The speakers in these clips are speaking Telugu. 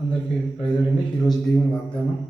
అందరికీ ప్రజలండి ఈరోజు దేవుని వాగ్దానం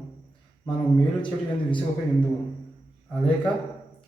మనం మేలు చెడు ఎందు విసుగపై ఎందుము అలేక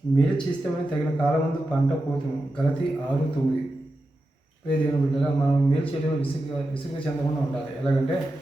మేలు చేస్తామని తగిన కాలం ముందు పంట పోతాము గలతి ఆరు తొమ్మిది. దేవుని బిడ్డగా మనం మేలు చేయడం విసుగు విసుగు చెందకుండా ఉండాలి. ఎలాగంటే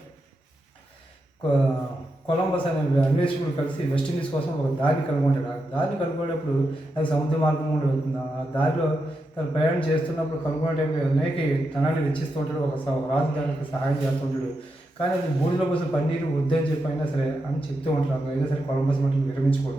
కొలంబస్ అనే అన్వేషకుడు కలిసి వెస్టిండీస్ కోసం ఒక దారిని కనుగొంటాడు ఆ దారిని కనుగొనేటప్పుడు అది సముద్ర మార్గం కూడా వెళ్తుంది? ఆ దారిలో తను ప్రయాణం చేస్తున్నప్పుడు కనుగొనేటప్పుడు అనేక ధనాన్ని వెచ్చిస్తూ ఉంటాడు. ఒక స- రాజు దానికి సహాయం చేస్తూ ఉంటాడు. కానీ అది బూడిలో కోసం పన్నీరు వద్దని చెప్పి అయినా సరే అని చెప్తూ ఉంటారు. అయినా సరే కొలంబస్ మటుకు విరమించుకోడు.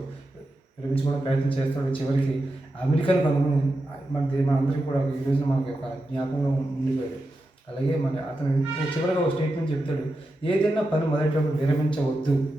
విరమించుకోవడం ప్రయత్నం చేస్తాడు చివరికి. అమెరికాను కనుగొని మన దే- మనందరికీ కూడా ఈ రోజున మనకి ఒక జ్ఞాపకంగా ఉండిపోయాడు అలాగే మన అతను చివరిగా ఒక స్టేట్మెంట్ చెప్తాడు. ఏదైనా పని మొదలెటప్పుడు విరమించవద్దు.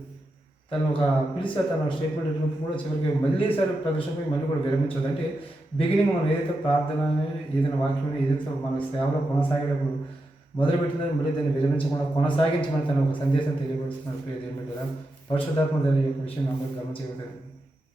తను ఒక పిలిచి తన స్టేట్మెంట్ ఇచ్చినప్పుడు కూడా చివరికి మళ్ళీ సరే ప్రదర్శనపై మళ్ళీ కూడా విరమించదు అంటే బిగినింగ్ మనం ఏదైతే ప్రార్థన అనేది, ఏదైనా వాక్యం అనేది, ఏదైతే మన సేవలో కొనసాగేటప్పుడు మొదలుపెట్టిందని మళ్ళీ దాన్ని విరమించకుండా కొనసాగించమని తన ఒక సందేశం తెలియపరుస్తున్నారు. ప్రియ దేవుని పరిశుద్ధాత్మ దాని యొక్క విషయం అందరూ గమనించగలిగితే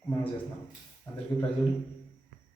మనం చేస్తున్నాం. అందరికీ ప్రజలు